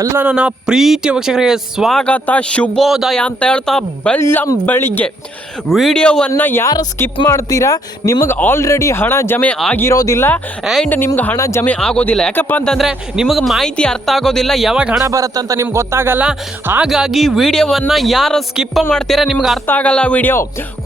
ಎಲ್ಲ ನನ್ನ ಪ್ರೀತಿ ವೀಕ್ಷಕರಿಗೆ ಸ್ವಾಗತ, ಶುಭೋದಯ ಅಂತ ಹೇಳ್ತಾ ಬೆಳ್ಳಂ ಬೆಳಿಗ್ಗೆ. ವಿಡಿಯೋವನ್ನು ಯಾರು ಸ್ಕಿಪ್ ಮಾಡ್ತೀರಾ? ನಿಮಗೆ ಆಲ್ರೆಡಿ ಹಣ ಜಮೆ ಆಗಿರೋದಿಲ್ಲ ಆ್ಯಂಡ್ ನಿಮ್ಗೆ ಹಣ ಜಮೆ ಆಗೋದಿಲ್ಲ. ಯಾಕಪ್ಪ ಅಂತಂದರೆ ನಿಮಗೆ ಮಾಹಿತಿ ಅರ್ಥ ಆಗೋದಿಲ್ಲ, ಯಾವಾಗ ಹಣ ಬರುತ್ತೆ ಅಂತ ನಿಮ್ಗೆ ಗೊತ್ತಾಗಲ್ಲ. ಹಾಗಾಗಿ ವಿಡಿಯೋವನ್ನು ಯಾರು ಸ್ಕಿಪ್ ಮಾಡ್ತೀರಾ ನಿಮ್ಗೆ ಅರ್ಥ ಆಗಲ್ಲ ವಿಡಿಯೋ.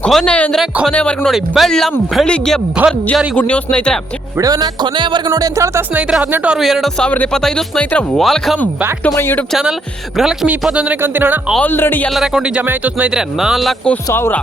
ಕೊನೆ ಅಂದರೆ ಕೊನೆವರೆಗೂ ನೋಡಿ, ಬೆಳ್ಳಂ ಬೆಳಿಗ್ಗೆ ಭರ್ಜರಿ ಗುಡ್ ನ್ಯೂಸ್ ಸ್ನೇಹಿತರೆ. ವಿಡಿಯೋನ ಕೊನೆಯವರೆಗೂ ನೋಡಿ ಅಂತ ಹೇಳ್ತಾ ಸ್ನೇಹಿತರೆ, ಹದಿನೆಂಟು ಆರು ಎರಡು ಸಾವಿರದ ಇಪ್ಪತ್ತೈದು ಸ್ನೇಹಿತರೆ welcome back to my YouTube channel Gruhalakshmi ಇಪ್ಪತ್ತೊಂದನೇ ಕಂತಿನ ಹಣ ಆಲ್ರೆಡಿ ಎಲ್ಲರ ಅಕೌಂಟಿಗೆ ಜಮೆ ಆಯಿತು ಸ್ನೇಹಿತರೆ, ನಾಲ್ಕು ಸಾವಿರ.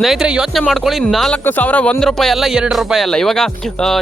ಸ್ನೇಹಿತರೆ, ಯೋಚನೆ ಮಾಡ್ಕೊಳ್ಳಿ, ನಾಲ್ಕು ಸಾವಿರ, ಒಂದು ರೂಪಾಯಿ ಅಲ್ಲ, ಎರಡು ರೂಪಾಯಿ ಅಲ್ಲ. ಇವಾಗ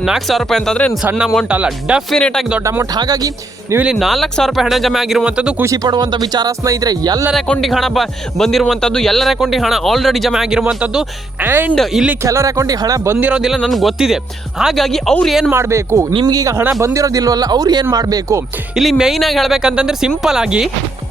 ನಾಲ್ಕು ಸಾವಿರ ರೂಪಾಯಿ ಅಂತಂದರೆ ಸಣ್ಣ ಅಮೌಂಟ್ ಅಲ್ಲ. ಡೆಫಿನೆಟ್ ಆಗಿ ದೊಡ್ಡ ಅಮೌಂಟ್ ಹಾಗಾಗಿ ನೀವು ಇಲ್ಲಿ ನಾಲ್ಕು ಸಾವಿರ ರೂಪಾಯಿ ಹಣ ಜಮೆ ಆಗಿರುವಂಥದ್ದು ಖುಷಿ ಪಡುವಂಥ ವಿಚಾರ, ಸ್ನೇಹಿತರೆ. ಎಲ್ಲರ ಅಕೌಂಟಿಗೆ ಹಣ ಬ, ಬಂದಿರುವಂಥದ್ದು, ಎಲ್ಲರ ಅಕೌಂಟಿಗೆ ಹಣ ಆಲ್ರೆಡಿ ಜಮೆ ಆಗಿರುವಂಥದ್ದು. ಆ್ಯಂಡ್ ಇಲ್ಲಿ ಕೆಲವರ ಅಕೌಂಟಿಗೆ ಹಣ ಬಂದಿರೋದಿಲ್ಲ ನನಗೆ ಗೊತ್ತಿದೆ. ಹಾಗಾಗಿ, ಅವ್ರು ಏನು ಮಾಡಬೇಕು? ನಿಮ್ಗೀಗ ಹಣ ಬಂದಿರೋದಿಲ್ವಲ್ಲ, ಅವ್ರು ಏನು ಮಾಡಬೇಕು? ಇಲ್ಲಿ ಮೇಯ್ನಾಗಿ ಹೇಳ್ಬೇಕಂತಂದ್ರೆ ಸಿಂಪಲ್ ಆಗಿ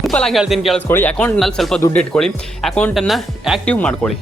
ಸಿಂಪಲ್ ಆಗಿ ಹೇಳ್ತೀನಿ ಕೇಳಿಸ್ಕೊಳ್ಳಿ. ಅಕೌಂಟ್ನಲ್ಲಿ ಸ್ವಲ್ಪ ದುಡ್ಡು ಇಟ್ಕೊಳ್ಳಿ. ಅಕೌಂಟನ್ನು ಆ್ಯಕ್ಟಿವ್ ಮಾಡ್ಕೊಳ್ಳಿ.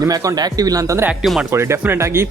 ನಿಮ್ಮ ಅಕೌಂಟ್ ಆ್ಯಕ್ಟಿವ್ ಇಲ್ಲ ಅಂತಂದರೆ ಆ್ಯಕ್ಟಿವ್ ಮಾಡ್ಕೊಳ್ಳಿ. ಡೆಫಿನೆಟ್ ಆಗಿ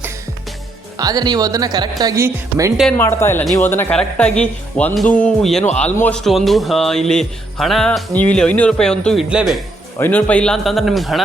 ಆದರೆ ನೀವು ಅದನ್ನು ಕರೆಕ್ಟಾಗಿ ಮೇಂಟೈನ್ ಮಾಡ್ತಾ ಇಲ್ಲ. ನೀವು ಅದನ್ನು ಕರೆಕ್ಟಾಗಿ ಒಂದು ಏನು ಆಲ್ಮೋಸ್ಟ್ ಒಂದು ಇಲ್ಲಿ ಹಣ ನೀವು ಇಲ್ಲಿ ಐನೂರು ರೂಪಾಯಿ ಅಂತೂ ಇಡಲೇಬೇಕು. ಐನೂರು ರೂಪಾಯಿ ಇಲ್ಲ ಅಂತಂದ್ರೆ ನಿಮ್ಗೆ ಹಣ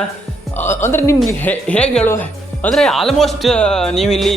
ಅಂದರೆ ನಿಮ್ಗೆ ಹೇಗೆ ಹೇಳು? ಅಂದರೆ ಆಲ್ಮೋಸ್ಟ್ ನೀವು ಇಲ್ಲಿ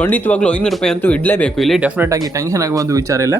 ಖಂಡಿತವಾಗ್ಲೂ ಐನೂರು ರೂಪಾಯಿ ಅಂತೂ ಇಡಲೇಬೇಕು. ಇಲ್ಲಿ ಡೆಫಿನೆಟ್ ಆಗಿ ಟೆನ್ಷನ್ ಆಗುವ ಒಂದು ವಿಚಾರ ಇಲ್ಲ.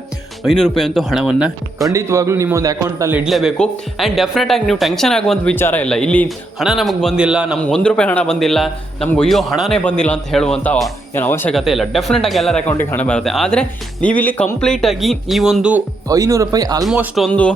ಐನೂರು ರೂಪಾಯಿ ಅಂತೂ ಹಣವನ್ನು ಖಂಡಿತವಾಗ್ಲೂ ನಿಮ್ಮ ಒಂದು ಅಕೌಂಟ್ನಲ್ಲಿ ಇಡಲೇಬೇಕು. ಆ್ಯಂಡ್ ಡೆಫಿನೆಟ್ ಆಗಿ ನೀವು ಟೆನ್ಷನ್ ಆಗುವಂಥ ವಿಚಾರ ಇಲ್ಲ. ಇಲ್ಲಿ ಹಣ ನಮಗೆ ಬಂದಿಲ್ಲ, ನಮ್ಗೆ ಒಂದು ರೂಪಾಯಿ ಹಣ ಬಂದಿಲ್ಲ, ನಮ್ಗೆ ಅಯ್ಯೋ ಹಣನೇ ಬಂದಿಲ್ಲ ಅಂತ ಹೇಳುವಂಥ ಏನು ಅವಶ್ಯಕತೆ ಇಲ್ಲ. ಡೆಫಿನೆಟ್ ಆಗಿ ಎಲ್ಲರ ಅಕೌಂಟಿಗೆ ಹಣ ಬರುತ್ತೆ. ಆದರೆ ನೀವಿಲ್ಲಿ ಕಂಪ್ಲೀಟಾಗಿ ಈ ಒಂದು ಐನೂರು ರೂಪಾಯಿ ಆಲ್ಮೋಸ್ಟ್ ಒಂದು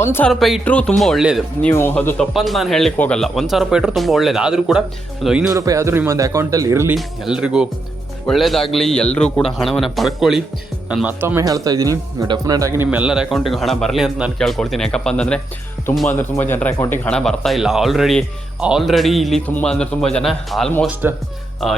ಒಂದು ಸಾವಿರ ರೂಪಾಯಿ ಇಟ್ಟರು ತುಂಬ ಒಳ್ಳೆಯದು ನೀವು ಅದು ತಪ್ಪಂತ ನಾನು ಹೇಳಲಿಕ್ಕೆ ಹೋಗಲ್ಲ. ಒಂದು ಸಾವಿರ ರೂಪಾಯಿ ಇಟ್ಟರು ತುಂಬ ಒಳ್ಳೇದು. ಆದರೂ ಕೂಡ ಒಂದು ಐನೂರು ರೂಪಾಯಿ ಆದರೂ ನಿಮ್ಮೊಂದು ಅಕೌಂಟಲ್ಲಿ ಇರಲಿ. ಎಲ್ರಿಗೂ ಒಳ್ಳೇದಾಗಲಿ. ಎಲ್ಲರೂ ಕೂಡ ಹಣವನ್ನು ಪಡ್ಕೊಳ್ಳಿ. ನಾನು ಮತ್ತೊಮ್ಮೆ ಹೇಳ್ತಾ ಇದ್ದೀನಿ. ಡೆಫಿನೆಟ್ ಆಗಿ ನಿಮ್ಮೆಲ್ಲರ ಅಕೌಂಟಿಗೆ ಹಣ ಬರಲಿ ಅಂತ ನಾನು ಕೇಳ್ಕೊಳ್ತೀನಿ. ಯಾಕಪ್ಪ ಅಂತಂದರೆ ತುಂಬ ಅಂದರೆ ತುಂಬ ಜನರ ಅಕೌಂಟಿಗೆ ಹಣ ಬರ್ತಾ ಇಲ್ಲ. ಆಲ್ರೆಡಿ ಆಲ್ರೆಡಿ ಇಲ್ಲಿ ತುಂಬ ಅಂದರೆ ತುಂಬ ಜನ ಆಲ್ಮೋಸ್ಟ್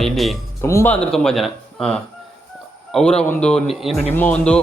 ಇಲ್ಲಿ ತುಂಬ ಅಂದರೆ ತುಂಬ ಜನ. ಅವರ ಒಂದು ಏನು ನಿಮ್ಮ ಒಂದು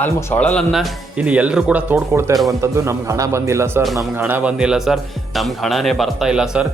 ಆಲ್ಮೋಸ್ಟ್ ಅಳಲನ್ನು ಇಲ್ಲಿ ಎಲ್ಲರೂ ಕೂಡ ತೋಡ್ಕೊಳ್ತಾ ಇರುವಂಥದ್ದು. ನಮ್ಗೆ ಹಣ ಬಂದಿಲ್ಲ ಸರ್, ನಮ್ಗೆ ಹಣ ಬಂದಿಲ್ಲ ಸರ್, ನಮ್ಗೆ ಹಣನೇ ಬರ್ತಾ ಇಲ್ಲ ಸರ್.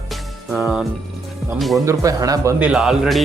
ನಮ್ಗೆ ಒಂದು ರೂಪಾಯಿ ಹಣ ಬಂದಿಲ್ಲ ಆಲ್ರೆಡಿ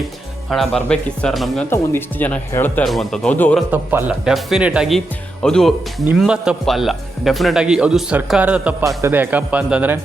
ಹಣ ಬರಬೇಕಿತ್ತು ಸರ್ ನಮಗೆ ಅಂತ ಒಂದಿಷ್ಟು ಜನ ಹೇಳ್ತಾ ಇರುವಂಥದ್ದು. ಅದು ಅವರ ತಪ್ಪಲ್ಲ ಡೆಫಿನೆಟಾಗಿ ಅದು ನಿಮ್ಮ ತಪ್ಪಲ್ಲ. ಡೆಫಿನೆಟಾಗಿ ಅದು ಸರ್ಕಾರದ ತಪ್ಪಾಗ್ತದೆ ಯಾಕಪ್ಪ ಅಂತಂದರೆ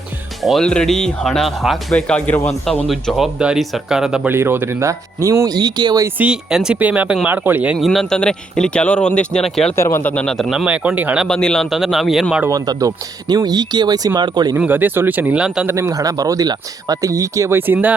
ಆಲ್ರೆಡಿ ಹಣ ಹಾಕಬೇಕಾಗಿರುವಂಥ ಒಂದು ಜವಾಬ್ದಾರಿ ಸರ್ಕಾರದ ಬಳಿ ಇರೋದ್ರಿಂದ ನೀವು E K Y C N C P I mapping ಮಾಡ್ಕೊಳ್ಳಿ. ಇನ್ನಂತಂದ್ರೆ ಇಲ್ಲಿ ಕೆಲವರು ಒಂದಿಷ್ಟು ಜನ ಕೇಳ್ತಾ ಇರುವಂಥದ್ದು ನನ್ನ ಹತ್ರ. ನಮ್ಮ ಅಕೌಂಟಿಗೆ ಹಣ ಬಂದಿಲ್ಲ ಅಂತಂದ್ರೆ ನಾವು ಏನು ಮಾಡುವಂಥದ್ದು ನೀವು ಇ ಕೆ ವೈ ಸಿ ಮಾಡ್ಕೊಳ್ಳಿ. ನಿಮ್ಗೆ ಅದೇ ಸೊಲ್ಯೂಷನ್ ಇಲ್ಲ ಅಂತಂದ್ರೆ ನಿಮ್ಗೆ ಹಣ ಬರೋದಿಲ್ಲ. ಮತ್ತು ಇ ಕೆ ವೈ ಸಿಯಿಂದ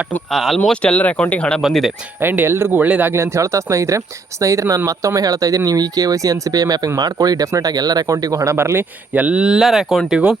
ಅಟ್ ಆಲ್ಮೋಸ್ಟ್ ಎಲ್ಲರ ಅಕೌಂಟಿಗೆ ಹಣ ಬಂದಿದೆ. ಆ್ಯಂಡ್ ಎಲ್ರಿಗೂ ಒಳ್ಳೇದಾಗಲಿ ಅಂತ ಹೇಳ್ತಾ ಸ್ನೇಹಿತರೆ. ಸ್ನೇಹಿತರೆ, ನಾನು ಮತ್ತೊಮ್ಮೆ ಹೇಳ್ತಾ ಇದ್ದೀನಿ. ನೀವು E K Y C N C P I mapping ಮಾಡ್ಕೊಳ್ಳಿ. ಡೆಫಿನೆಟ್ ಆಗಿ ಎಲ್ಲರ ಅಕೌಂಟಿಗೂ ಹಣ ಬರಲಿ. ಎಲ್ಲರ ಅಕೌಂಟಿಗೂ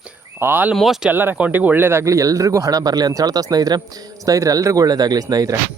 ಆಲ್ಮೋಸ್ಟ್ ಎಲ್ಲರ ಅಕೌಂಟಿಗೂ ಒಳ್ಳೇದಾಗಲಿ, ಎಲ್ರಿಗೂ ಹಣ ಬರಲಿ ಅಂತ ಹೇಳ್ತಾ ಸ್ನೇಹಿತರೆ. ಸ್ನೇಹಿತರೆ, ಎಲ್ರಿಗೂ ಒಳ್ಳೇದಾಗಲಿ ಸ್ನೇಹಿತರೆ.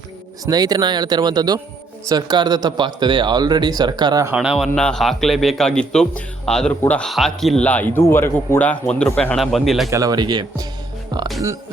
ಸ್ನೇಹಿತರೆ, ನಾ ಹೇಳ್ತಿರುವಂಥದ್ದು, ಸರ್ಕಾರದ ತಪ್ಪಾಗ್ತದೆ. ಆಲ್ರೆಡಿ ಸರ್ಕಾರ ಹಣವನ್ನು ಹಾಕಲೇಬೇಕಾಗಿತ್ತು. ಆದರೂ ಕೂಡ ಹಾಕಿಲ್ಲ. ಇದುವರೆಗೂ ಕೂಡ ಒಂದು ರೂಪಾಯಿ ಹಣ ಬಂದಿಲ್ಲ ಕೆಲವರಿಗೆ.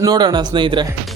ನೋಡೋಣ ಸ್ನೇಹಿತರೆ.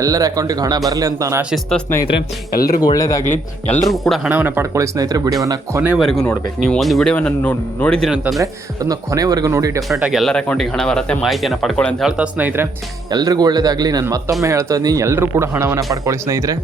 ಎಲ್ಲರ ಅಕೌಂಟಿಗೆ ಹಣ ಬರಲಿ ಅಂತ ನಾನು ಆಶಿಸ್ತಾ ಸ್ನೇಹಿತರೆ, ಎಲ್ರಿಗೂ ಒಳ್ಳೇದಾಗಲಿ. ಎಲ್ಲರಿಗೂ ಕೂಡ ಹಣವನ್ನು ಪಡ್ಕೊಳ್ಳಿ ಸ್ನೇಹಿತರೆ, ವಿಡಿಯೋವನ್ನು ಕೊನೆವರೆಗೂ ನೋಡಬೇಕು. ನೀವು ಒಂದು ವಿಡಿಯೋವನ್ನು ನೋಡಿ ನೋಡಿದ್ರಿ ಅಂತಂದರೆ, ಅದನ್ನ ಕೊನೆವರೆಗೂ ನೋಡಿ ಡೆಫಿನೆಟಾಗಿ ಎಲ್ಲರ ಅಕೌಂಟಿಗೆ ಹಣ ಬರುತ್ತೆ, ಮಾಹಿತಿಯನ್ನು ಪಡ್ಕೊಳ್ಳಿ ಅಂತ ಹೇಳ್ತಾ ಸ್ನೇಹಿತರೆ. ಎಲ್ರಿಗೂ ಒಳ್ಳೇದಾಗಲಿ, ನಾನು ಮತ್ತೊಮ್ಮೆ ಹೇಳ್ತಾ ಇದ್ದೀನಿ ಎಲ್ಲರೂ ಕೂಡ ಹಣವನ್ನು ಪಡ್ಕೊಳ್ಳಿ ಸ್ನೇಹಿತರೆ.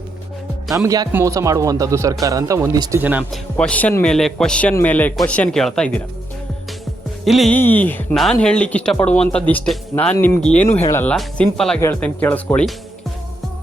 ನಮ್ಗೆ ಯಾಕೆ ಮೋಸ ಮಾಡುವಂಥದ್ದು ಸರ್ಕಾರ ಅಂತ ಒಂದಿಷ್ಟು ಜನ ಕ್ವಶನ್ ಮೇಲೆ ಕ್ವಶನ್ ಮೇಲೆ ಕ್ವಶನ್ ಕೇಳ್ತಾ ಇದ್ದೀರಾ. ಇಲ್ಲಿ ನಾನು ಹೇಳಲಿಕ್ಕೆ ಇಷ್ಟಪಡುವಂಥದ್ದು ಇಷ್ಟೇ ನಾನು ನಿಮ್ಗೆ ಏನೂ ಹೇಳಲ್ಲ ಸಿಂಪಲಾಗಿ ಹೇಳ್ತೇನೆ, ಕೇಳಿಸ್ಕೊಳ್ಳಿ.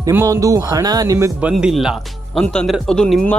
ನಿಮ್ಮ ಒಂದು ಹಣ ನಿಮಗೆ ಬಂದಿಲ್ಲ ಅಂತಂದರೆ ಅದು ನಿಮ್ಮ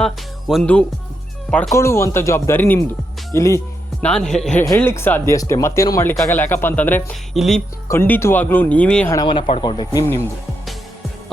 ಒಂದು ಪಡ್ಕೊಳ್ಳುವಂಥ ಜವಾಬ್ದಾರಿ ನಿಮ್ಮದು ಇಲ್ಲಿ ನಾನು ಹೇಳಲಿಕ್ಕೆ ಸಾಧ್ಯ ಅಷ್ಟೇ. ಮತ್ತೇನು ಮಾಡಲಿಕ್ಕಾಗಲ್ಲ. ಯಾಕಪ್ಪ ಅಂತಂದರೆ ಇಲ್ಲಿ ಖಂಡಿತವಾಗ್ಲೂ ನೀವೇ ಹಣವನ್ನು ಪಡ್ಕೊಳ್ಬೇಕು ನಿಮ್ಮ ನಿಮ್ಮದು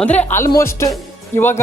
ಅಂದರೆ ಆಲ್ಮೋಸ್ಟ್ ಇವಾಗ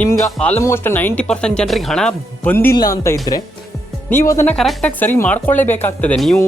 ನಿಮ್ಗೆ ಆಲ್ಮೋಸ್ಟ್ ನೈಂಟಿ ಪರ್ಸೆಂಟ್ ಜನರಿಗೆ ಹಣ ಬಂದಿಲ್ಲ ಅಂತ ಇದ್ದರೆ ನೀವು ಅದನ್ನು ಕರೆಕ್ಟಾಗಿ ಸರಿ ಮಾಡ್ಕೊಳ್ಳೇಬೇಕಾಗ್ತದೆ. ನೀವು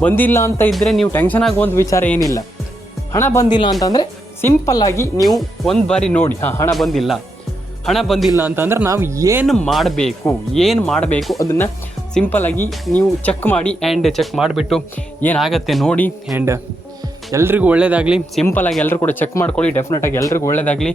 ಬಂದಿಲ್ಲ ಅಂತ ಇದ್ದರೆ ನೀವು ಟೆನ್ಷನ್ ಆಗುವಂಥ ವಿಚಾರ ಏನಿಲ್ಲ. ಹಣ ಬಂದಿಲ್ಲ ಅಂತಂದರೆ ಸಿಂಪಲ್ಲಾಗಿ ನೀವು ಒಂದು ಬಾರಿ ನೋಡಿ, ಹಾಂ, ಹಣ ಬಂದಿಲ್ಲ. ಹಣ ಬಂದಿಲ್ಲ ಅಂತಂದ್ರೆ ನಾವು ಏನು ಮಾಡಬೇಕು ಏನು ಮಾಡಬೇಕು ಅದನ್ನು ಸಿಂಪಲ್ಲಾಗಿ ನೀವು ಚೆಕ್ ಮಾಡಿ ಆ್ಯಂಡ್ ಚೆಕ್ ಮಾಡಿಬಿಟ್ಟು ಏನಾಗತ್ತೆ ನೋಡಿ ಆ್ಯಂಡ್ ಎಲ್ರಿಗೂ ಒಳ್ಳೇದಾಗಲಿ. ಸಿಂಪಲಾಗಿ ಎಲ್ಲರೂ ಕೂಡ ಚೆಕ್ ಮಾಡ್ಕೊಳ್ಳಿ ಡೆಫಿನೆಟಾಗಿ ಎಲ್ರಿಗೂ ಒಳ್ಳೇದಾಗಲಿ.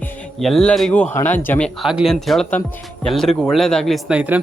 ಎಲ್ಲರಿಗೂ ಹಣ ಜಮೆ ಆಗಲಿ ಅಂತ ಹೇಳ್ತಾ ಎಲ್ರಿಗೂ ಒಳ್ಳೇದಾಗಲಿ ಸ್ನೇಹಿತರೆ.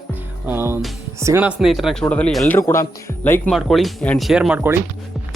ಸಿಗಣ ಸ್ನೇಹಿತರ ನೆಕ್ಸ್ಟ್ ವಿಡಿಯೋದಲ್ಲಿ ಎಲ್ಲರೂ ಕೂಡ ಲೈಕ್ ಮಾಡ್ಕೊಳ್ಳಿ ಆ್ಯಂಡ್ ಶೇರ್ ಮಾಡ್ಕೊಳ್ಳಿ.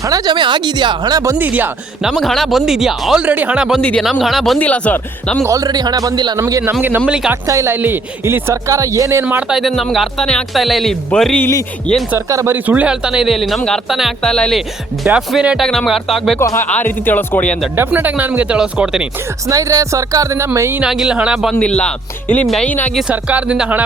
ಹಣ ಜಮೆ ಆಗಿದೆಯಾ? ಹಣ ಬಂದಿದೆಯಾ? ನಮಗೆ ಹಣ ಬಂದಿದೆಯಾ? ಆಲ್ರೆಡಿ ಹಣ ಬಂದಿದೆಯಾ? ನಮ್ಗೆ ಹಣ ಬಂದಿಲ್ಲ ಸರ್ ನಮ್ಗೆ ಆಲ್ರೆಡಿ ಹಣ ಬಂದಿಲ್ಲ. ನಮಗೆ ನಮಗೆ ನಂಬಲಿಕ್ಕೆ ಆಗ್ತಾ ಇಲ್ಲ ಇಲ್ಲಿ. ಇಲ್ಲಿ ಸರ್ಕಾರ ಏನೇನು ಮಾಡ್ತಾ ಇದೆ ಅಂತ ನಮ್ಗೆ ಅರ್ಥನೇ ಆಗ್ತಾ ಇಲ್ಲ ಇಲ್ಲಿ. ಬರೀ ಇಲ್ಲಿ ಏನು ಸರ್ಕಾರ ಬರೀ ಸುಳ್ಳು ಹೇಳ್ತಾನೆ ಇದೆ ಇಲ್ಲಿ. ನಮ್ಗೆ ಅರ್ಥನೇ ಆಗ್ತಾ ಇಲ್ಲ ಇಲ್ಲಿ. ಡೆಫಿನೆಟ್ ಆಗಿ ನಮ್ಗೆ ಅರ್ಥ ಆಗಬೇಕು. ಆ ರೀತಿ ತಿಳಿಸ್ಕೊಡಿ ಅಂತ. ಡೆಫಿನೆಟಾಗಿ ನಿಮಗೆ ತಿಳಿಸ್ಕೊಡ್ತೀನಿ. ಸ್ನೇಹಿತರೆ, ಸರ್ಕಾರದಿಂದ ಮೈನ್ ಆಗಿ ಇಲ್ಲಿ ಹಣ ಬಂದಿಲ್ಲ. ಇಲ್ಲಿ ಮೈನ್ ಆಗಿ ಸರ್ಕಾರದಿಂದ ಹಣ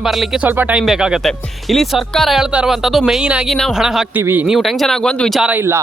ಬರಲಿಕ್ಕೆ ಸ್ವಲ್ಪ ಟೈಮ್ ಬೇಕಾಗುತ್ತೆ. ಇಲ್ಲಿ ಸರ್ಕಾರ ಹೇಳ್ತಾ ಇರುವಂಥದ್ದು ಮೈನ್ ಆಗಿ ನಾವು ಹಣ ಹಾಕ್ತೀವಿ. ನೀವು ಟೆನ್ಷನ್ ಆಗುವಂಥ ವಿಚಾರ ಇಲ್ಲ.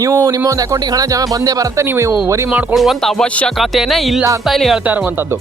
ನೀವು ನಿಮ್ಮ ಒಂದು ಅಕೌಂಟಿಗೆ ಹಣ ಜಮೆ ಬಂದೇ ಬರುತ್ತೆ, ನೀವು ವರಿ ಮಾಡ್ಕೊಳ್ಳುವಂಥ ಅವಶ್ಯಕತೆನೇ ಇಲ್ಲ ಅಂತ ಇಲ್ಲಿ ಹೇಳ್ತಾ ಇರುವಂಥದ್ದು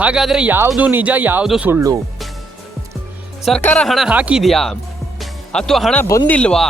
ಹಾಗಾದರೆ ಯಾವುದು ನಿಜ, ಯಾವುದು ಸುಳ್ಳು? ಸರ್ಕಾರ ಹಣ ಹಾಕಿದೆಯಾ? ಅಥವಾ ಹಣ ಬಂದಿಲ್ವಾ?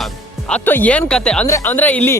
ಅಥವಾ ಏನು ಕತೆ? ಅಂದರೆ ಅಂದರೆ ಇಲ್ಲಿ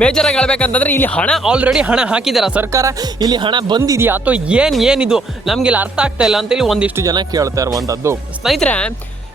ಮೇಜರಾಗಿ ಹೇಳ್ಬೇಕಂತಂದರೆ ಇಲ್ಲಿ ಹಣ ಆಲ್ರೆಡಿ ಹಣ ಹಾಕಿದಾರ. ಸರ್ಕಾರ ಇಲ್ಲಿ ಹಣ ಬಂದಿದೆಯಾ? ಅಥವಾ ಏನು, ಏನಿದು? ನಮಗಿಲ್ಲಿ ಅರ್ಥ ಆಗ್ತಾ ಇಲ್ಲ ಅಂತೇಳಿ ಒಂದಿಷ್ಟು ಜನ ಕೇಳ್ತಾ ಇರುವಂಥದ್ದು ಸ್ನೇಹಿತರೆ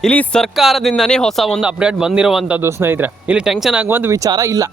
ಇಲ್ಲಿ ಸರ್ಕಾರದಿಂದನೇ ಹೊಸ ಒಂದು ಅಪ್ಡೇಟ್ ಬಂದಿರುವಂಥದ್ದು ಸ್ನೇಹಿತರೆ. ಇಲ್ಲಿ ಟೆನ್ಷನ್ ಆಗುವಂಥ ವಿಚಾರ ಇಲ್ಲ.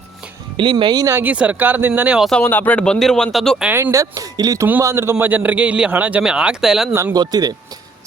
ಇಲ್ಲಿ ಮೈನ್ ಆಗಿ ಸರ್ಕಾರದಿಂದನೇ ಹೊಸ ಒಂದು ಅಪ್ಡೇಟ್ ಬಂದಿರುವಂಥದ್ದು ಆ್ಯಂಡ್ ಇಲ್ಲಿ ತುಂಬ ಅಂದರೆ ತುಂಬ ಜನರಿಗೆ ಇಲ್ಲಿ ಹಣ ಜಮೆ ಆಗ್ತಾ ಇಲ್ಲ ಅಂತ ನನಗೆ ಗೊತ್ತಿದೆ.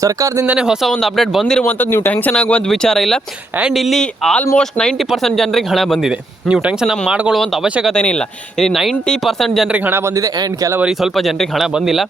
ಸರ್ಕಾರದಿಂದನೇ ಹೊಸ ಒಂದು ಅಪ್ಡೇಟ್ ಬಂದಿರುವಂಥದ್ದು, ನೀವು ಟೆನ್ಷನ್ ಆಗುವಂಥ ವಿಚಾರ ಇಲ್ಲ. ಆ್ಯಂಡ್ ಇಲ್ಲಿ ಆಲ್ಮೋಸ್ಟ್ ನೈಂಟಿ ಪರ್ಸೆಂಟ್ ಜನರಿಗೆ ಹಣ ಬಂದಿದೆ. ನೀವು ಟೆನ್ಷನ್ ಮಾಡ್ಕೊಳ್ಳುವಂಥ ಅವಶ್ಯಕತೆನೇ ಇಲ್ಲ. ಇಲ್ಲಿ ನೈಂಟಿ ಪರ್ಸೆಂಟ್ ಜನರಿಗೆ ಹಣ ಬಂದಿದೆ ಆ್ಯಂಡ್ ಕೆಲವರಿಗೆ ಸ್ವಲ್ಪ ಜನರಿಗೆ ಹಣ ಬಂದಿಲ್ಲ.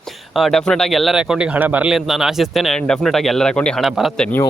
ಡೆಫಿನೆಟ್ ಆಗಿ ಎಲ್ಲರ ಅಕೌಂಟಿಗೆ ಹಣ ಬರಲಿ ಅಂತ ನಾನು ಆಶಿಸ್ತೇನೆ ಆ್ಯಂಡ್ ಡೆಫಿನೆಟ್ ಆಗಿ ಎಲ್ಲರ ಅಕೌಂಟಿಗೆ ಹಣ ಬರುತ್ತೆ. ನೀವು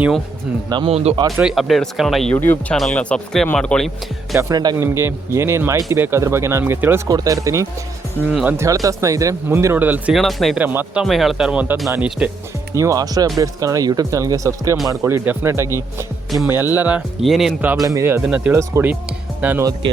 ನೀವು ನಮ್ಮ ಒಂದು ಆಟ್ರೈ ಅಪ್ಡೇಟ್ಸ್ ಕನ್ನಡ ಯೂಟ್ಯೂಬ್ ಚಾನಲ್ನ ಸಬ್ಸ್ಕ್ರೈಬ್ ಮಾಡ್ಕೊಳ್ಳಿ. ಡೆಫಿನೆಟಾಗಿ ನಿಮಗೆ ಏನೇನು ಮಾಹಿತಿ ಬೇಕು ಅದ್ರ ಬಗ್ಗೆ ನಾನು ನಿಮಗೆ ತಿಳಿಸ್ಕೊಡ್ತಾ ಇರ್ತೀನಿ. ಅಂತ ಹೇಳ್ತಾ ಸ್ನೇಹಿತರೆ, ಮುಂದಿನ ನೋಡೋದಲ್ಲಿ ಸಿಗೋಣ ಸ್ನೇಹಿತರೆ, ಮತ್ತೊಮ್ಮೆ ಹೇಳ್ತಾ ಇರುವಂಥದ್ದು ನಾನು ಇಷ್ಟೇ. ನೀವು ಆಶ್ರಯ ಅಪ್ಡೇಟ್ಸ್ ಕನ್ನಡ ಯೂಟ್ಯೂಬ್ ಚಾನಲ್ಗೆ ಸಬ್ಸ್ಕ್ರೈಬ್ ಮಾಡ್ಕೊಳ್ಳಿ. ಡೆಫಿನೆಟಾಗಿ ನಿಮ್ಮ ಎಲ್ಲರ ಏನೇನು ಪ್ರಾಬ್ಲಮ್ ಇದೆ ಅದನ್ನು ತಿಳಿಸ್ಕೊಡಿ. ನಾನು ಅದಕ್ಕೆ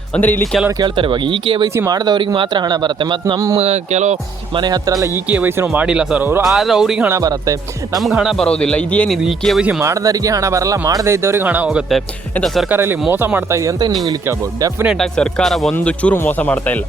ಅಂದರೆ ಇಲ್ಲಿ ಕೆಲವರು ಕೇಳ್ತಾರೆ ಇವಾಗ ಇ ಕೆ ವೈ ಸಿ ಮಾಡಿದವ್ರಿಗೆ ಮಾತ್ರ ಹಣ ಬರುತ್ತೆ. ಮತ್ತು ನಮ್ಮ ಕೆಲವು ಮನೆ ಹತ್ರ ಎಲ್ಲ ಇ ಕೆ ವೈ ಸಿನೂ ಮಾಡಿಲ್ಲ ಸರ್ ಅವರು. ಆದರೆ ಅವ್ರಿಗೆ ಹಣ ಬರುತ್ತೆ. ನಮ್ಗೆ ಹಣ ಬರೋದಿಲ್ಲ. ಇದೇನಿದು? ಈ ಕೆ ವೈ ಸಿ ಮಾಡಿದವರಿಗೆ ಹಣ ಬರಲ್ಲ, ಮಾಡದೇ ಇದ್ದವ್ರಿಗೆ ಹಣ ಹೋಗುತ್ತೆ. ಅಂತ ಸರ್ಕಾರ ಇಲ್ಲಿ ಮೋಸ ಮಾಡ್ತಾ ಇದೆ ಅಂತ ನೀವು ಇಲ್ಲಿ ಕೇಳ್ಬೋದು. ಡೆಫಿನೆಟ್ ಆಗಿ ಸರ್ಕಾರ ಒಂದು ಚೂರು ಮೋಸ ಮಾಡ್ತಾ ಇಲ್ಲ.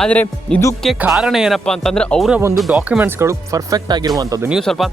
ಆದರೆ ಇದಕ್ಕೆ ಕಾರಣ ಏನಪ್ಪ ಅಂತಂದರೆ ಅವರ ಒಂದು ಡಾಕ್ಯುಮೆಂಟ್ಸ್ಗಳು ಪರ್ಫೆಕ್ಟ್ ಆಗಿರುವಂಥದ್ದು ನೀವು ಸ್ವಲ್ಪ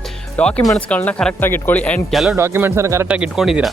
ಡಾಕ್ಯುಮೆಂಟ್ಸ್ಗಳನ್ನ ಕರೆಕ್ಟಾಗಿ ಇಟ್ಕೊಳ್ಳಿ. ಆ್ಯಂಡ್ ಕೆಲವು ಡಾಕ್ಯುಮೆಂಟ್ಸನ್ನು ಕರೆಕ್ಟಾಗಿ ಇಟ್ಕೊಂಡಿದ್ದೀರಾ?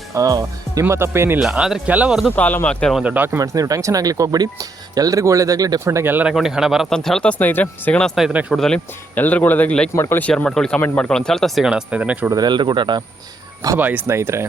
ನಿಮ್ಮ ತಪ್ಪೇನಿಲ್ಲ. ಆದರೆ ಕೆಲವರದ್ದು ಪ್ರಾಬ್ಲಮ್ ಆಗ್ತಾ ಇರುವಂಥ ಡಾಕ್ಯುಮೆಂಟ್ಸ್ ನೀವು ಟೆನ್ಷನ್ ಆಗ್ಲಿಕ್ಕೆ ಹೋಗ್ಬಿಡಿ. ಎಲ್ರಿಗೂ ಒಳ್ಳೇದಾಗಲಿ. ಡಿಫ್ರೆಂಟಾಗಿ ಎಲ್ಲರ ಅಕೌಂಟಿಗೆ ಹಣ ಬರುತ್ತೆ ಅಂತ ಹೇಳ್ತಾ ಸ್ನೇಹಿತರೆ, ಸಿಗೋಣ ಸ್ನೇಹಿತರೆ ನೆಕ್ಸ್ಟ್ ವಿಡಿಯೋದಲ್ಲಿ ಎಲ್ರಿಗೂ ಒಳ್ಳೇದಾಗಿ ಲೈಕ್ ಮಾಡ್ಕೊಳ್ಳಿ ಶೇರ್ ಮಾಡ್ಕೊಳ್ಳಿ ಕಮೆಂಟ್ ಮಾಡ್ಕೊಳ್ಳಿ ಅಂತ ಹೇಳ್ತಾ ಸಿಗೋಣ ಸ್ನೇಹಿತರೆ ನೆಕ್ಸ್ಟ್ ವಿಡಿಯೋದಲ್ಲಿ ಎಲ್ಲರಿಗೂ ಟಾಟಾ. ಬಾಯ್ ಸ್ನೇಹಿತರೆ.